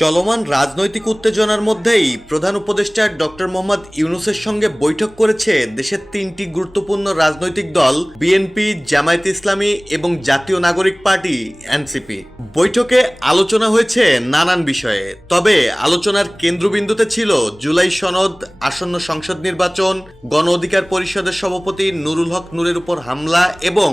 চলমান রাজনৈতিক উত্তেজনার মধ্যেই প্রধান উপদেষ্টা ডক্টর মোহাম্মদ ইউনুসের সঙ্গে বৈঠক করেছে দেশের তিনটি গুরুত্বপূর্ণ রাজনৈতিক দল, বিএনপি, জামায়াত ইসলামী এবং জাতীয় নাগরিক পার্টি, এনসিপি। বৈঠকে আলোচনা হয়েছে নানান বিষয়ে। তবে আলোচনার কেন্দ্রবিন্দুতে ছিল জুলাই সনদ, আসন্ন সংসদ নির্বাচন, গণ অধিকার পরিষদের সভাপতি নুরুল হক নূরের উপর হামলা এবং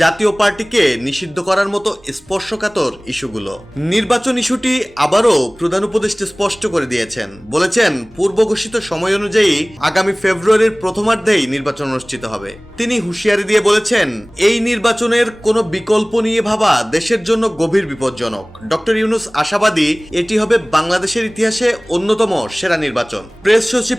জাতীয় পার্টিকে নিষিদ্ধ করার মতো স্পর্শকাতর ইস্যুগুলো। নির্বাচন ইস্যুটি আবারও প্রধান উপদেষ্টা স্পষ্ট করে দিয়েছেন। বলেছেন পূর্ব ঘোষিত সময় অনুযায়ী আগামী ফেব্রুয়ারির প্রথমার্ধেই নির্বাচন অনুষ্ঠিত হবে। তিনি হুঁশিয়ারি দিয়ে বলেছেন, এই নির্বাচনের কোনো বিকল্প নিয়ে ভাবা দেশের জন্য গভীর বিপজ্জনক। ডক্টর ইউনুস আশাবাদী, এটি হবে বাংলাদেশের ইতিহাসে অন্যতম সেরা নির্বাচন। প্রেস সচিব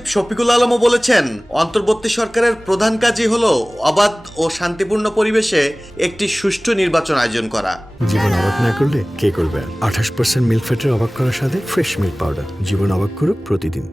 শফিকুল আলমও বলেছেন, অন্তর্বর্তী সরকারের প্রধান কাজই হলো অবাধ ও শান্তিপূর্ণ পরিবেশে একটি সুষ্ঠু নির্বাচন আয়োজন করা। জীবন অবাক না করলে কে করবে? আঠাশ পার্সেন্ট মিল্ক ফ্যাটের অবাক করার ফ্রেশ মিল্ক পাউডার জীবন অবাক করুক প্রতিদিন।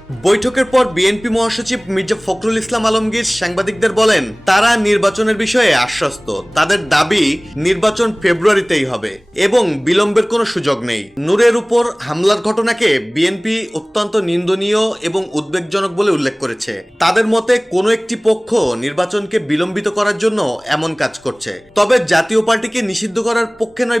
বৈঠকের পর বিএনপি মহাসচিব মির্জা ফখরুল ইসলাম আলমগীর সাংবাদিকদের বলেন, তারা নির্বাচনের বিষয়ে আশ্বস্ত। তাদের দাবি, নির্বাচন ফেব্রুয়ারিতেই হবে এবং বিলম্বের কোনো সুযোগ নেই। নূরের উপর হামলার ঘটনাকে বিএনপি অত্যন্ত নিন্দনীয় এবং উদ্বেগজনক বলে উল্লেখ করেছে। তাদের মতে, কোনো একটি পক্ষ নির্বাচনকে বিলম্বিত করার জন্য এমন কাজ করছে। তবে জাতীয় পার্টিকে নিষিদ্ধ করার পক্ষে নয়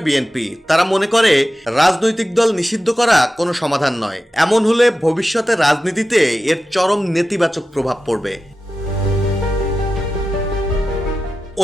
বিএনপি। তারা মনে করে, রাজনৈতিক দল নিষিদ্ধ করা কোনো সমাধান নয়। এমন হলে ভবিষ্যতে রাজনীতিতে এর চরম নেতিবাচক প্রভাব পড়বে।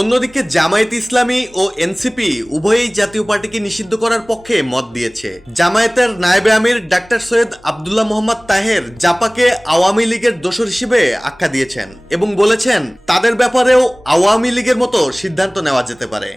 অন্যদিকে জামায়াত ইসলামী ও এনসিপি উভয়ই জাতীয় পার্টিকে নিষিদ্ধ করার পক্ষে মত দিয়েছে। জামায়াতের নায়েবে আমির ডাক্তার সৈয়দ আবদুল্লাহ মোহাম্মদ তাহের জাপাকে আওয়ামী লীগের দোষর হিসেবে আখ্যা দিয়েছেন এবং বলেছেন, তাদের ব্যাপারেও আওয়ামী লীগের মতো সিদ্ধান্ত নেওয়া যেতে পারে।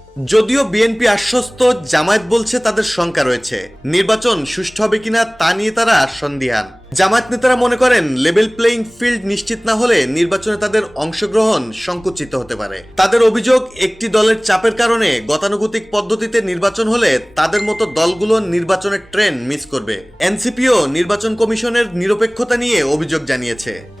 যদিও বিএনপি আশ্বস্ত, জামায়াত বলছে তাদের শঙ্কা রয়েছে। নির্বাচন সুষ্ঠু হবে কিনা তা নিয়ে তারা সন্দিহান। জামায়াত নেতারা মনে করেন লেভেল প্লেইং ফিল্ড নিশ্চিত না হলে নির্বাচনে তাদের অংশগ্রহণ সংকুচিত হতে পারে। তাদের অভিযোগ, একটি দলের চাপের কারণে গতানুগতিক পদ্ধতিতে নির্বাচন হলে তাদের মতো দলগুলো নির্বাচনের ট্রেন মিস করবে। এনসিপিও নির্বাচন কমিশনের নিরপেক্ষতা নিয়ে অভিযোগ জানিয়েছে।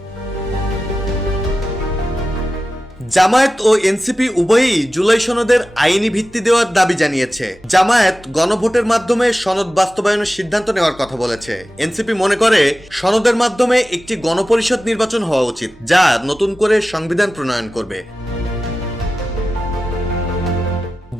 জামায়াত ও এনসিপি উভয়ই জুলাই সনদের আইনি ভিত্তি দেওয়ার দাবি জানিয়েছে। জামায়াত গণভোটের মাধ্যমে সনদ বাস্তবায়নের সিদ্ধান্ত নেওয়ার কথা বলেছে। এনসিপি মনে করে, সনদের মাধ্যমে একটি গণপরিষদ নির্বাচন হওয়া উচিত, যা নতুন করে সংবিধান প্রণয়ন করবে।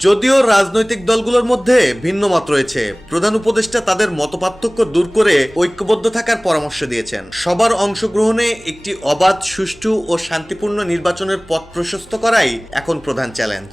যদিও রাজনৈতিক দলগুলোর মধ্যে ভিন্ন মত রয়েছে, প্রধান উপদেষ্টা তাদের মতপার্থক্য দূর করে ঐক্যবদ্ধ থাকার পরামর্শ দিয়েছেন। সবার অংশগ্রহণে একটি অবাধ, সুষ্ঠু ও শান্তিপূর্ণ নির্বাচনের পথ প্রশস্ত করাই এখন প্রধান চ্যালেঞ্জ।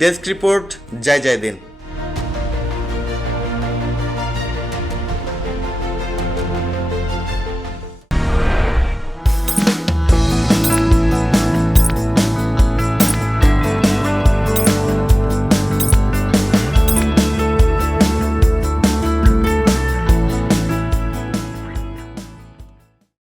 ডেস্ক রিপোর্ট, জয় জয় দিন।